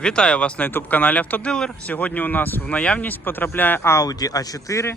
Вітаю вас на youtube каналі Автодилер. Сьогодні у нас в наявність потрапляє Audi A4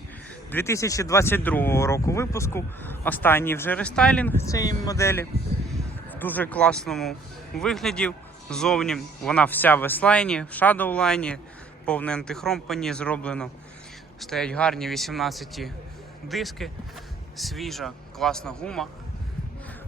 2022 року випуску. Останній вже рестайлінг цієї моделі в дуже класному вигляді. Зовні вона вся в S-лайні, в Shadow лайні, повний антихром по ній зроблено. Стоять гарні 18 диски, свіжа, класна гума.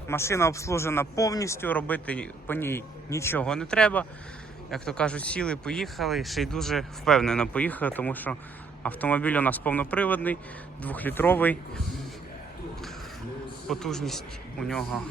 Машина обслужена повністю, робити по ній нічого не треба. Як то кажуть, сіли, поїхали, ще й дуже впевнено поїхали, тому що автомобіль у нас повноприводний, двохлітровий. Потужність у нього,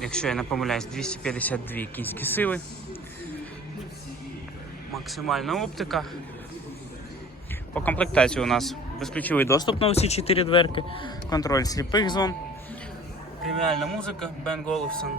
якщо я не помиляюсь, 252 кінські сили. Максимальна оптика. По комплектації у нас безключовий доступ на усі 4 дверки, контроль сліпих зон, преміальна музика Бен Головсон,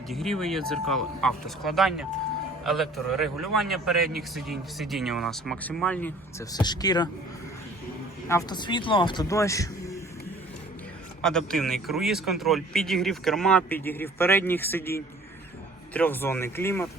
підігріви є дзеркало, автоскладання, електрорегулювання передніх сидінь. Сидіння у нас максимальні, це все шкіра. Автосвітло, автодощ, адаптивний круїз контроль, підігрів керма, підігрів передніх сидінь, трьохзонний клімат.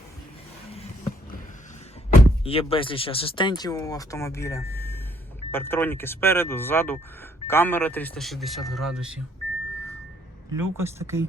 Є безліч асистентів у автомобіля. Парктроніки спереду, ззаду, камера 360 градусів. Люк ось такий.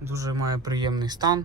Дуже має приємний стан.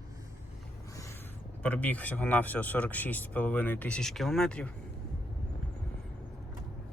Пробіг всього-навсього 46,5 тисяч кілометрів.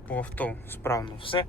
По авто справно все.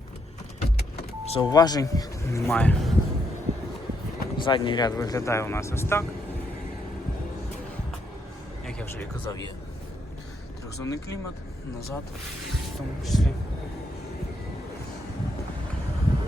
Зауважень немає. Задній ряд виглядає у нас ось так. Як я вже і казав, є трьохзонний клімат, назад в тому числі.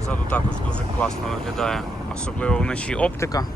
Ззаду також дуже класно виглядає, особливо вночі оптика.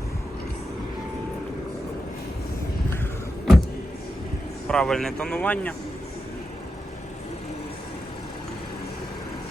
Правильне тонування.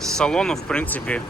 З салону, в принципі,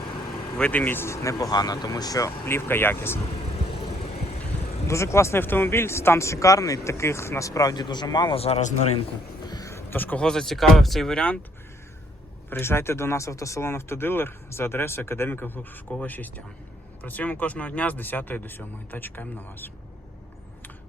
видимість непогана, тому що плівка якісна. Дуже класний автомобіль, стан шикарний, таких насправді дуже мало зараз на ринку. Тож, кого зацікавив цей варіант, приїжджайте до нас в автосалон Автодилер за адресою Академіка Глушкова 6. Працюємо кожного дня з 10 до 7 та чекаємо на вас.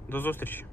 До зустрічі!